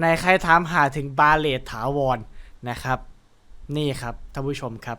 ในใครถามหาถึงบาเลตถาวรนะครับ นี่ครับท่านผู้ชมครับ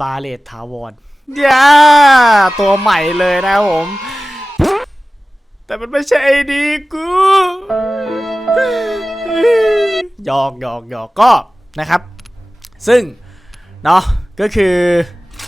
บาเลตถาวรย่าตัวใหม่เลยนะผม แต่มันไม่ใช่ไอดีกูหยอกหยอกหยอกก็นะครับ ซึ่ง เนาะก็คือ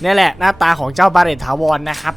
เนี่ยแหละหน้าตาของเจ้าบาเรตถาวรนะครับ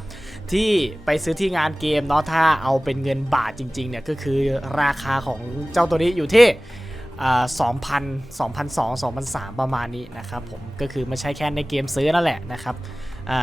ที่ไปซื้อที่งานเกมเนาะถ้าเอาเป็นเงินบาทจริงๆเนี่ยก็คือราคาของเจ้าตัวนี้อยู่ที่สองพันสองพันสองสองพันสามประมาณนี้นะครับผมก็คือไม่ใช่แค่ในเกมซื้อนั่นแหละนะครับอ่า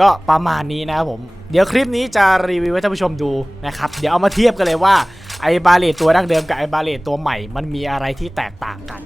ก็ประมาณนี้นะครับผมเดี๋ยวคลิปนี้จะรีวิวให้ท่านผู้ชมดูนะครับเดี๋ยวเอามาเทียบกันเลยว่าไอบาเลตตัวดั้งเดิมกับไอบาเลตตัวใหม่มันมีอะไรที่แตกต่างกัน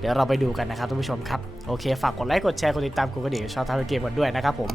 เดี๋ยวเราไปดูกันนะครับท่านผู้ชมครับโอเคฝากกดไลค์กดแชร์กดติดตามกดกระดิ่งชอบทำเกมกันด้วยนะครับผม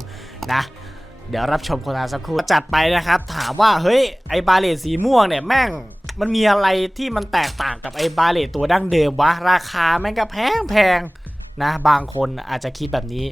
นะ เดี๋ยวรับชมโฆษณาสักครู่จัดไปนะครับ ถามว่าเฮ้ยไอบาเลตสีม่วงเนี่ยแม่งมันมีอะไรที่มันแตกต่างกับไอบาเลตตัวดั้งเดิมวะราคาแม่งก็แพงแพงนะบางคนอาจจะคิดแบบนี้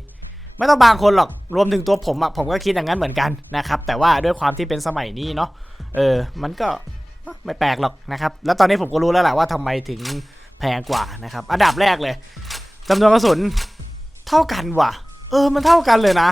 ไม่ต้องบางคนหรอกรวมถึงตัวผมอะผมก็คิดอย่างนั้นเหมือนกันนะครับแต่ว่าด้วยความที่เป็นสมัยนี้เนาะเออมันก็ไม่แปลกหรอกนะครับแล้วตอนนี้ผมก็รู้แล้วแหละว่าทำไมถึงแพงกว่านะครับอันดับแรกเลยจำนวนกระสุนเท่ากันว่ะ เออมันเท่ากันเลยนะ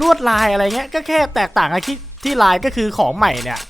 ลวดลายอะไรเงี้ยก็แค่แตกต่างกันที่ที่ลายก็คือของใหม่เนี่ย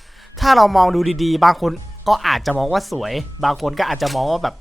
ถ้าเรามองดูดีๆ บางคนก็อาจจะมองว่าสวย บางคนก็อาจจะมองว่าแบบ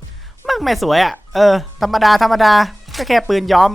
มันไม่สวยอะ่ะเออ ธรรมดาธรรมดาก็แค่ปืนย้อม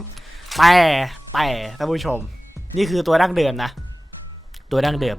แต่แต่ท่านผู้ชม นี่คือตัวดั้งเดิมนะ ตัวดั้งเดิม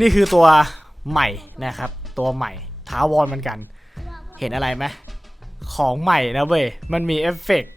นี่คือตัวใหม่นะครับ ตัวใหม่ท้าวรเหมือนกัน เห็นอะไรไหมของใหม่นะเว้ยมันมีเอฟเฟกต์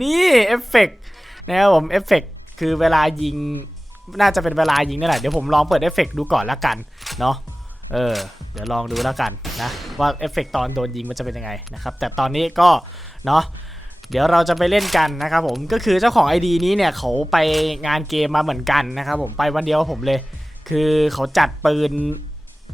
นี่เอฟเฟกต์นะครับผมเอฟเฟกต์ คือเวลายิงน่าจะเป็นเวลายิงนี่แหละเดี๋ยวผมลองเปิดเอฟเฟกต์ดูก่อนละกันเนาะเออเดี๋ยวลองดูแล้วกันนะว่าเอฟเฟกต์ตอนโดนยิงมันจะเป็นยังไงนะครับแต่ตอนนี้ก็เนาะเดี๋ยวเราจะไปเล่นกันนะครับผมก็คือเจ้าของ ID นี้เนี่ยเขาไปงานเกมมาเหมือนกันนะครับผมไปวันเดียวผมเลย คือเขาจัดปืน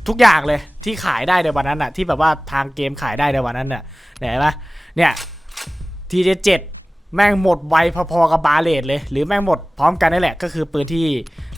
ทุกอย่างเลยที่ขายได้ในวันนั้นอะที่แบบว่าทางเกมขายได้ในวันนั้นน่ะเห็นไหมเนี่ยทีเจ็ด แม่งหมดไวพอๆกับบาเลตเลย หรือแม่งหมดพร้อมกันนี่แหละ ก็คือปืนที่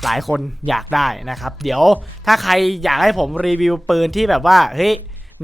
หลายคนอยากได้นะครับ เดี๋ยวถ้าใครอยากให้ผมรีวิวปืนที่แบบว่าเฮ้ย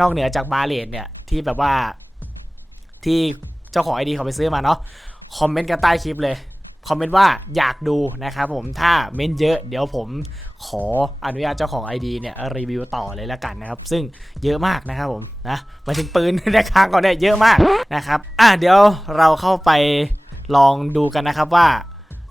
นอกเหนือจากบาเลตเนี่ยที่แบบว่าที่เจ้าของไอดีเขาไปซื้อมาเนาะคอมเมนต์กันใต้คลิปเลย คอมเมนต์ว่าอยากดูนะครับผมถ้าเม้นเยอะเดี๋ยวผมขออนุญาตเจ้าของ ID เนี่ยรีวิวต่อเลยละกันนะครับ ซึ่งเยอะมากนะครับผมนะมาถึงปืนในค้างก่อนเนี่ยเยอะมากนะครับอะเดี๋ยวเราเข้าไปลองดูกันนะครับว่า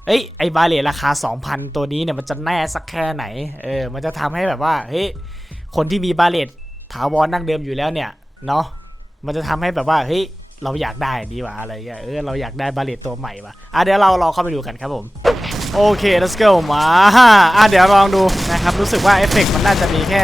เอ้ยไอบาเลตราคา 2,000 ตัวนี้เนี่ยมันจะแน่สักแค่ไหนเออมันจะทำให้แบบว่าเฮ้ยคนที่มีบาเลตถาวรนั่งเดิมอยู่แล้วเนี่ยเนาะมันจะทำให้แบบว่าเฮ้ย เราอยากได้ดีว่าอะไรเงี้ยเออเราอยากได้บาเลตตัวใหม่ว่ะอะเดี๋ยวเราลองเข้าไปดูกันครับผมโอเค let's go มาอะเดี๋ยวลองดูนะครับรู้สึกว่าเอฟเฟกต์มันน่าจะมีแค่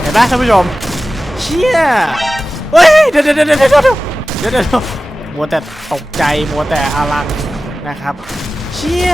เห็นไหมท่านผู้ชมเชี่ยเฮ้ยเดี๋ยวเดี๋ยวเดี๋ยวเดี๋ยวเดี๋ยวเดี๋ยวเดี๋ยวมัวแต่ตกใจมัวแต่อารังนะครับเชี่ย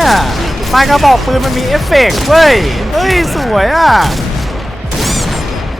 ปลายกระบอกปืนมันมีเอฟเฟกต์เว้ยเฮ้ยสวยอะ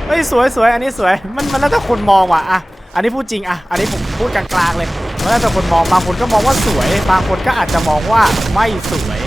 เฮ้ยสวยสวยอันนี้สวยมันมันน่าจะคนมองว่ะอะอันนี้พูดจริงอะอันนี้ผมพูดกลางๆเลยมันน่าจะคนมองบางคนก็มองว่าสวย บางคนก็อาจจะมองว่าไม่สวย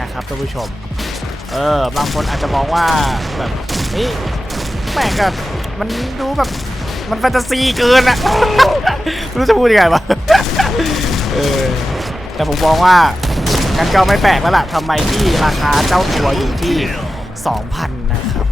นะครับท่านผู้ชม เออบางคนอาจจะมองว่าแบบเฮ้แม่งก็มันดูแบบมันแฟนตาซีเกินอะรู้จะพูดยังไงวะเออแต่ผมมองว่างั้นก็ไม่แปลกแล้วล่ะทำไมที่ราคาเจ้าตัวอยู่ที่ 2,000 นะครับ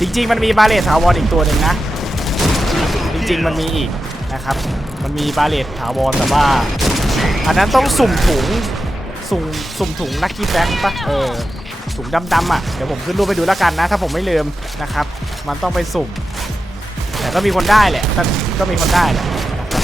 จริง ๆ มันมีบาเลตถาวรอีกตัวหนึ่งนะ จริง ๆ มันมีอีกนะครับ มันมีบาเลตถาวรแต่ว่า อันนั้นต้องสุ่มถุง สุ่มสุ่มถุงลักกี้แบ็กปะเออถุงดำๆอะ เดี๋ยวผมขึ้นรูปไปดูแล้วกันนะ ถ้าผมไม่ลืมนะครับ มันต้องไปสุ่ม แต่ก็มีคนได้แหละก็ก็มีคนได้แหละนะครับ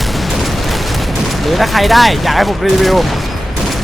หรือถ้าใครได้อยากให้ผมรีวิว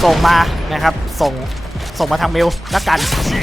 ส่งมานะครับ ส่งส่งมาทางเมลแล้วกัน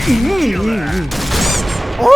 อื้อหือโอ้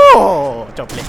จบเลย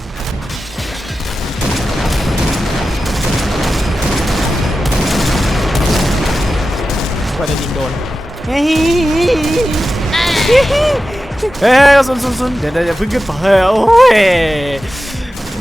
กว่าจะยิงโดน เฮ้ยเฮ้ยซุนซุนซุนเดี๋ยวเดี๋ยวอย่าเพึ่งขึ้นไปโอ้ย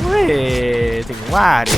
โอ้ยถึงว่าดิ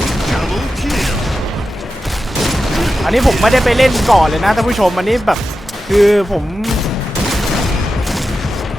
อันนี้ผมไม่ได้ไปเล่นก่อนเลยนะท่านผู้ชมอันนี้แบบ คือผม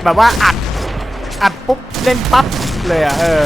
แบบว่าอัด อัดปุ๊บเล่นปั๊บเลยอะเออ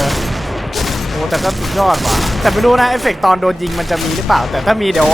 โอ้แต่ก็สุดยอดว่ะแต่ไม่รู้นะเอฟเฟกต์ตอนโดนยิงมันจะมีหรือเปล่า แต่ถ้ามีเดี๋ยว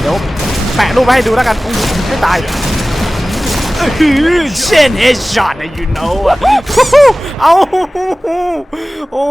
เดี๋ยวแปะรูปไว้ให้ดูแล้วกันอุ๊ยไม่ตายเช่นเฮดช็อตนะ you know อะเอาโอ้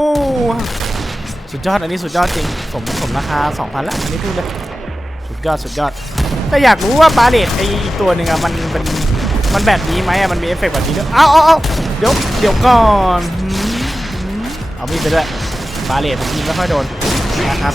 สุดยอดอันนี้สุดยอดจริงสมสมราคา 2,000 แล้วอันนี้พูดเลย สุดยอดสุดยอด แต่อยากรู้ว่าบาเลตไอตัวหนึ่งอะมันเป็น มันแบบนี้ไหมอะมันมีเอฟเฟกต์แบบนี้ด้วยเอาเอาเอาเดี๋ยวเดี๋ยวก่อนเอามีดไปด้วยบาเลตผมยิงไม่ค่อยโดนนะครับ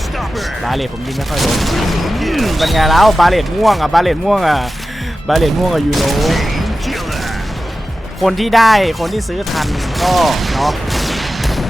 บาเลตผมยิงไม่ค่อยโดนเป็นไงแล้วบาเลตม่วงอะบาเลตม่วงอะบาเลตม่วงอะยูโนคนที่ได้คนที่ซื้อทันก็เนาะ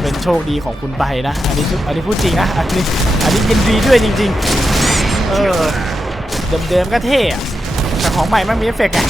เป็นโชคดีของคุณไปนะ อันนี้อันนี้พูดจริงนะอันนี้อันนี้ยินดีด้วยจริง ๆ เออเดิมๆก็เท่แต่ของใหม่มันมีเอฟเฟกต์ไง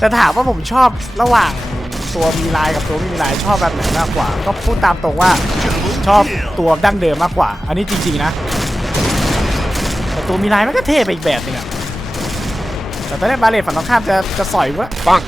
แต่ถามว่าผมชอบระหว่างตัวมีลายกับตัวไม่มีลายชอบแบบไหนมากกว่า ก็พูดตามตรงว่าชอบตัวดั้งเดิมมากกว่า อันนี้จริงๆนะ แต่ตัวมีลายมันก็เท่ไปอีกแบบนึงอะแต่ตอนนี้บาเลตฝั่งตรงข้ามจะจะสอยวะปัง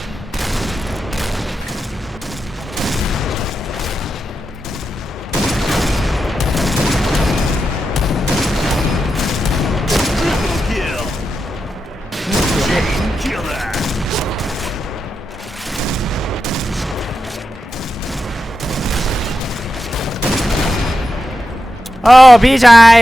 โอ้พี่ชาย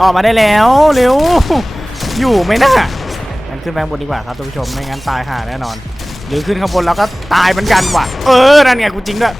ออกมาได้แล้วเร็ว อยู่ไหมนะงั้นขึ้นไปข้างบนดีกว่าครับท่านผู้ชมไม่งั้นตายห่าแน่นอน หรือขึ้นข้างบนแล้วก็ตายเหมือนกันว่ะ เออ นั่นไงกูจริงด้วย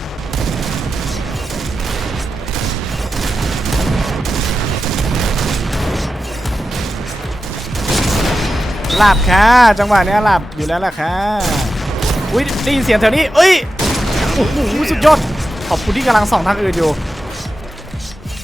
หลับค่ะ จังหวะนี้หลับอยู่แล้วล่ะค่ะ อุ้ยได้ยินเสียงแถวนี้เอ้ยโอ้โหสุดยอดขอบคุณที่กำลังส่องทางอื่นอยู่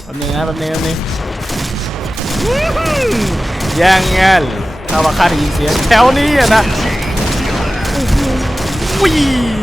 แป๊บนึงนะแป๊บนึงแป๊บนึงอื้อหือยังไงถ้าว่าข้าได้ยินเสียงแถวนี้อะนะโอ้โหวิ่ง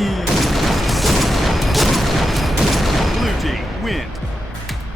Blue team win.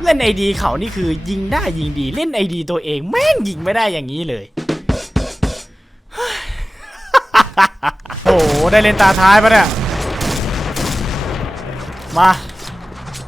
เล่นไอดีเขานี่คือยิงได้ยิงดี เล่นไอดีตัวเองแม่งยิงไม่ได้อย่างนี้เลย ได้เล่นตาท้ายปะเนี่ย มา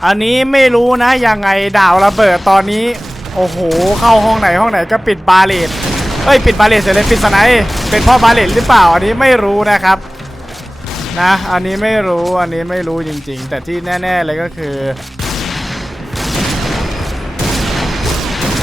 อันนี้ไม่รู้นะยังไงดาวระเบิดตอนนี้ โอ้โห เข้าห้องไหนห้องไหนก็ปิดบาเลตเอ้ยปิดบาเลตเสร็จเลยปิดสไนเป็นพ่อบาเลตหรือเปล่า อันนี้ไม่รู้นะครับ นะ อันนี้ไม่รู้อันนี้ไม่รู้จริง ๆ แต่ที่แน่ๆเลยก็คือ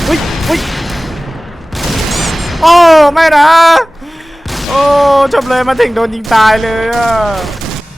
อุ้ยอุ้ยโอ้ไม่นะ โอ้จบเลยมาถึงโดนยิงตายเลยอะ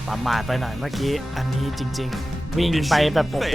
ประมาทไปหน่อยเมื่อกี้ อันนี้จริง ๆ วิ่งไปแบบโอ้โห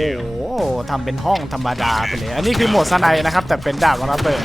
ทำเป็นห้องธรรมดาไปเลย อันนี้คือโหมดสไนด์นะครับ แต่เป็นดาบระเบิด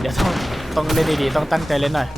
เดี๋ยวต้องต้องเล่นดีๆต้องตั้งใจเล่นหน่อย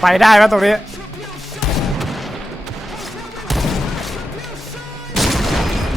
ไปได้ปะตรงนี้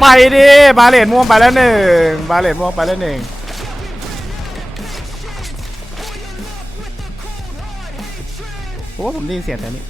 ไปดิบาเลตม่วงไปแล้วหนึ่งบาเลตม่วงไปแล้วหนึ่ง ผมว่าผมได้ยินเสียงแต่นี้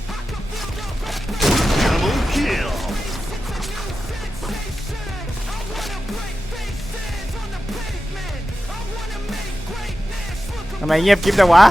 ทำไมเงียบกิฟจังวะ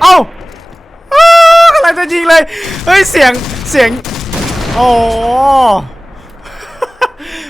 เอ้าอ้าวกำลังจะยิงเลย เฮ้ย เสียง เสียง โอ้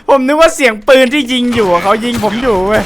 ผมนึกว่าเสียงปืนที่ยิงอยู่เขายิงผมอยู่เว้ย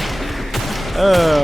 เออ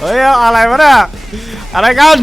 เฮ้ย อะไรวะเนี่ยอะไรกัน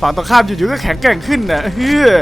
ฝั่งตรงข้ามอยู่ๆก็แข็งแกร่งขึ้นน่ะเฮ้ย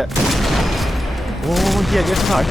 โอ้เฮียเยอะถอย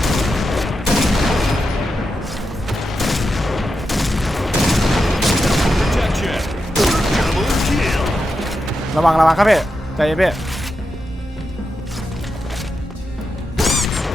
ระวังระวังครับเพ่ใจเย็นพี่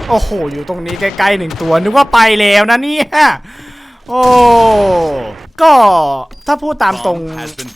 โอ้โห อยู่ตรงนี้ใกล้ๆหนึ่งตัว นึกว่าไปแล้วนะเนี่ย โอ้ก็ถ้าพูดตามตรง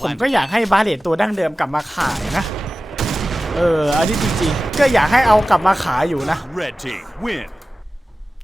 ผมก็อยากให้บาเลตตัวดั้งเดิมกลับมาขายนะ ออ อันนี้จริงๆ ก็อยากให้เอากลับมาขายอยู่นะ Red team win.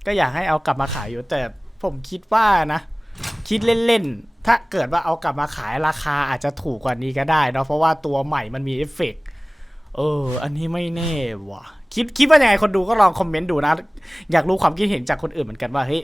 ก็อยากให้เอากลับมาขายอยู่แต่ผมคิดว่านะ คิดเล่นๆ ถ้าเกิดว่าเอากลับมาขายราคาอาจจะถูกกว่านี้ก็ได้เนาะเพราะว่าตัวใหม่มันมีเอฟเฟกต์เออ อันนี้ไม่แน่ว่ะ คิดคิดว่ายังไงคนดูก็ลองคอมเมนต์ดูนะ อยากรู้ความคิดเห็นจากคนอื่นเหมือนกันว่าเฮ้ย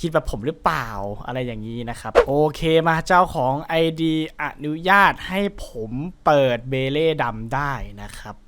คิดแบบผมหรือเปล่าอะไรอย่างนี้นะครับ โอเคมาเจ้าของ ID อนุญาตให้ผมเปิดเบเล่ดำได้นะครับเ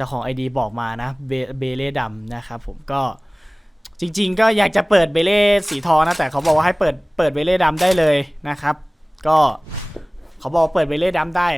จ้าของ ID บอกมานะเบเบเล่ดำนะครับผมก็จริง ๆ ก็อยากจะเปิดเบเล่สีทองนะแต่เขาบอกว่าให้เปิดเปิดเบเล่ดำได้เลยนะครับ ก็เขาบอกเปิดเบเล่ดำได้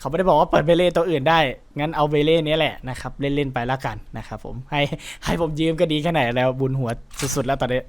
เขาไม่ได้บอกว่าเปิดเบเล่ตัวอื่นได้ งั้นเอาเบเล่นี้แหละนะครับเล่นๆไปแล้วกันนะครับผมให้ให้ผมยืมก็ดีแค่ไหนแล้วบุญหัวสุดๆแล้วตอนนี้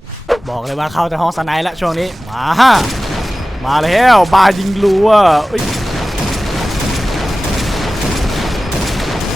บอกเลยว่าเข้าแต่ห้องสไนด์แล้วช่วงนี้มาฮะมาแล้วบายิงรัวเอ้ย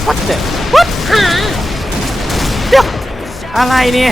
What the What เดี๋ยวอะไรเนี่ย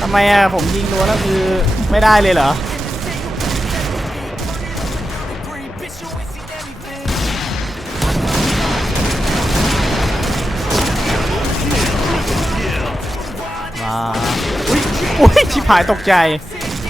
ทำไมอะผมยิงรัวแล้วคือไม่ได้เลยเหรอมาอุ้ยอุ้ยชิบหายตกใจ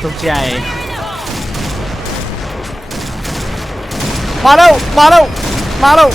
ตกใจ มาแล้ว มาแล้ว มาแล้ว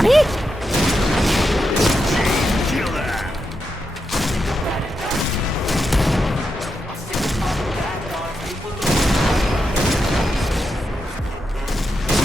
านี่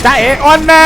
จ่าเอออนนะ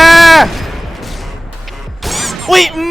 อุ้ยอื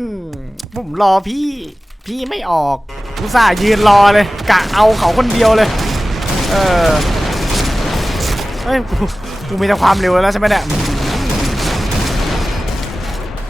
มผมรอพี่ พี่ไม่ออกอุตส่าห์ยืนรอเลย กะเอาเขาคนเดียวเลย เออเฮ้ยกูกูมีแต่ความเร็วแล้วใช่ไหมเนี่ย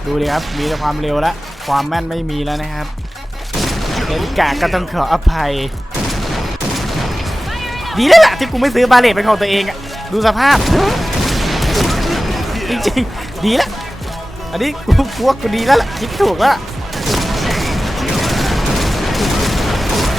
ดูดิครับ มีแต่ความเร็วแล้วความแม่นไม่มีแล้วนะครับเล่นกะก็ต้องขออภัย ดีแล้วล่ะที่กูไม่ซื้อบาเลตเป็นของตัวเองอะดูสภาพ จริงๆ ดีแล้วอันนี้กูกูว่ากูดีแล้วล่ะคิดถูกแล้วล่ะ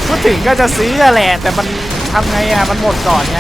พูดถึงก็จะซื้อแหละแต่มันทำไงอะ มันหมดก่อนไง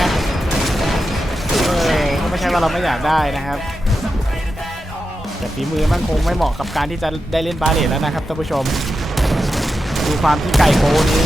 เออไม่ใช่ว่าเราไม่อยากได้นะครับ แต่ฝีมือมันคงไม่เหมาะกับการที่จะได้เล่นบาเลตแล้วนะครับท่านผู้ชม ดูความที่ไก่โกนี้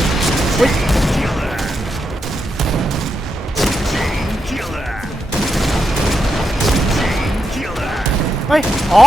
เฮ้ย อ๋อ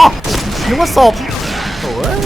นึกว่าศพโถ่เอ้ย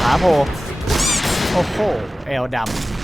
ขาโผโอ้โหเอลดำ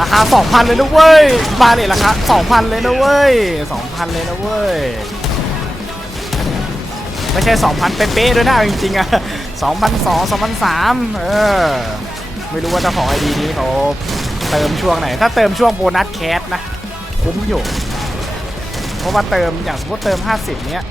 ราคา 2,000 เลยนะเว้ย มาเลยราคา 2,000 เลยนะเว้ย 2,000 เลยนะเว้ย ไม่ใช่ 2,000 เป๊ะๆด้วยนะจริงๆอะ2,200 2,300เออ ไม่รู้ว่าเจ้าของไอดีนี้เขาเติมช่วงไหน ถ้าเติมช่วงโบนัสแคสนะ คุ้มอยู่ เพราะว่าเติมอย่างสมมติเติม 50 เนี้ย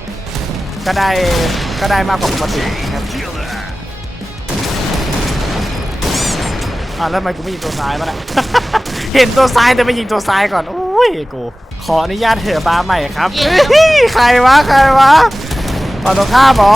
ก็ได้ก็ได้มากกว่าปกตินะครับอะแล้วทำไมกูไม่ยิงตัวซ้ายมาล่ะ เห็นตัวซ้ายแต่ไม่ยิงตัวซ้ายก่อนโอ้ยกูขออนุญาตเถอะบาร์ใหม่ครับเฮ้ยใครวะใครวะต่อตัวข้ามเหรอ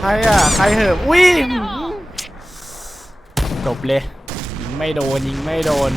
ใครอะใครเหอะอุ้ยจบเลยยิงไม่โดนยิงไม่โดน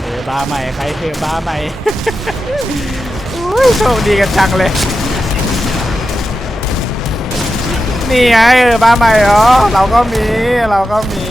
เออบาร์ใหม่ใครเถอะบาร์ใหม่อุ้ยโชคดีกันจังเลยนี่ไงเออบาร์ใหม่เหรอเราก็มีเราก็มี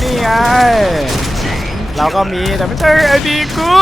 นี่ไง เราก็มีแต่ไม่ใช่ไอดีกู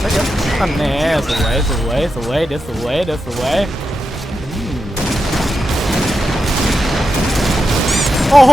เฮ้ยเดี๋ยวนั่นแน่สวยสวยสวยเดี๋ยวสวยเดี๋ยวสวยโอ้โห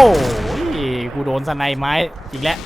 กูโดนสไนไม้อีกแล้ว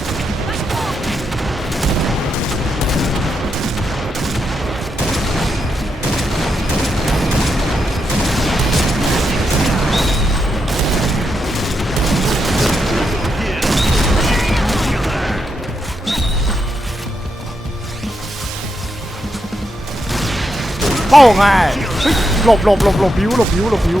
งไงเฮ้ยหลบหลบหลบหลบพิวหลบพิวหลบพิว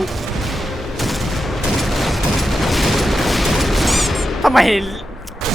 ทำไม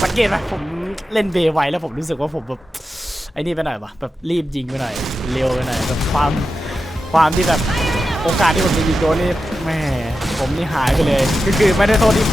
สังเกตไหมผมเล่นเบย์ไวแล้วผมรู้สึกว่าผมแบบไอ้นี่ไปหน่อยวะแบบรีบยิงไปหน่อยเร็วไปหน่อยแบบความความที่แบบโอกาสที่ผมจะยิงโดนนี่แม่ผมนี่หายไปเลยก็คือไม่ได้โทษที่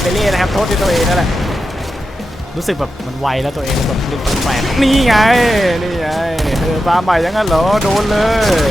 เบเล่นะครับโทษที่ตัวเองนั่นแหละ รู้สึกแบบมันไวแล้วตัวเองแบบลืมแปลกนี่ไง นี่ไงเธอตาใหม่ยังงั้นเหรอ โดนเลย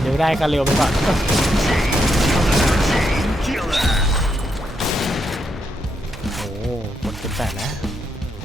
เดี๋ยวได้กันเร็วไปก่อนโอ้คนเจ็นแปดนะ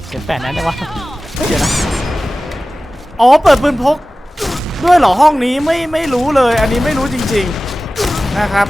เจ็นแปดนั้นได้วะเดี๋ยวนะ อ๋อ เปิดปืนพก ด้วยเหรอห้องนี้ไม่ไม่รู้เลย อันนี้ไม่รู้จริง ๆ นะครับ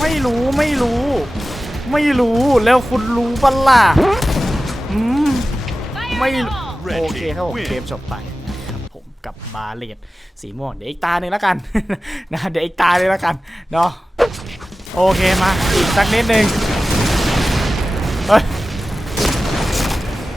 ไม่รู้ไม่รู้ ไม่รู้แล้วคุณรู้ปะล่ะอืมไม่โอเคครับผมเกมจบไปนะครับผมกับบาเลตสีม่วงเดี๋ยวอีกตาหนึ่งแล้วกันนะเดี๋ยวอีกตาหนึ่งแล้วกันเนาะโอเคมาอีกสักนิดหนึ่งเฮ้ย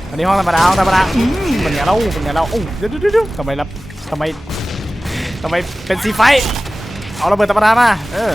อันนี้ห้องธรรมดาห้องธรรมดาอืมเป็นไงเราเป็นไงเราโอ้เดี๋ยวเดี๋ยวเดี๋ยวทำไมรับทำไมทำไมเป็นสีไฟ เอาระเบิดธรรมดามา เออ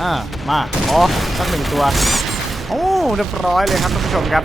อ่า มาอ๋อสักหนึ่งตัว โอ้เรียบร้อยเลยครับท่านผู้ชมครับ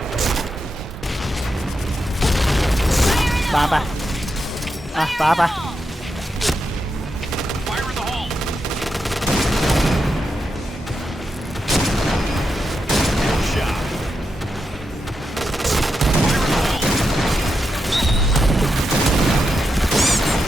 ปาไป อะปาไป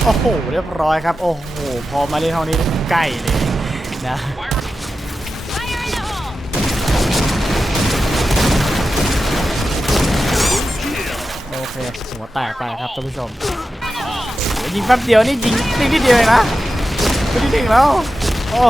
โอ้โห เรียบร้อยครับ โอ้โห พอมาเล่นห้องนี้ใกล้เลยนะโอเคหัวแตกไปครับท่านผู้ชมเดี๋ยวยิงแป๊บเดียวนี่ยิงนิดนิดเดียวเองนะไม่ได้ถึงแล้วโอ้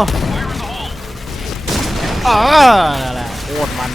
เออนั่นแหละโคตรมัน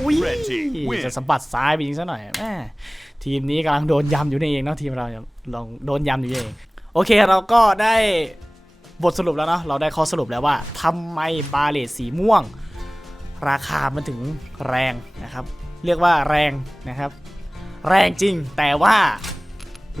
อุ้ยจะสะบัดซ้ายไปยิงซะหน่อยแม่ทีมนี้กำลังโดนยำอยู่นี่เองเนาะทีมเราลองโดนยำอยู่นี่เอง โอเคเราก็ได้บทสรุปแล้วเนาะเราได้ข้อสรุปแล้วว่าทำไมบาเลตสีม่วง ราคามันถึงแรงนะครับ เรียกว่าแรงนะครับ แรงจริงแต่ว่า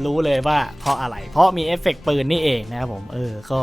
รู้เลยว่าเพราะอะไร เพราะมีเอฟเฟกต์ปืนนี่เองนะครับผมเออก็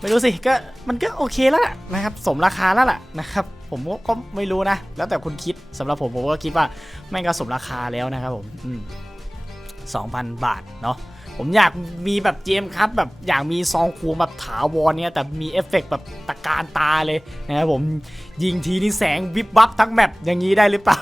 ไม่รู้สิก็มันก็โอเคแล้วล่ะนะครับ สมราคาแล้วล่ะนะครับ ผมก็ไม่รู้นะ แล้วแต่คุณคิดสำหรับผมผมก็คิดว่าแม่งก็สมราคาแล้วนะครับผมสองพันบาทเนาะ ผมอยากมีแบบเจมครับแบบอยากมีซองคูแบบถาวรเนี่ยแต่มีเอฟเฟกต์แบบตะการตาเลยนะครับผมยิงทีนี่แสงวิบวับทั้งแมปอย่างนี้ได้หรือเปล่า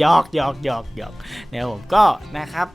หยอกหยอกหยอกหยอกนะครับผมก็นะครับ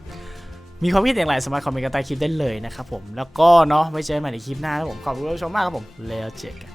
มีความคิดอย่างไรสามารถคอมเมนต์กันใต้คลิปได้เลยนะครับผมแล้วก็เนาะไว้เจอกันใหม่ในคลิปหน้านะผมขอบคุณผู้ชมมากครับผมแล้วเจอกัน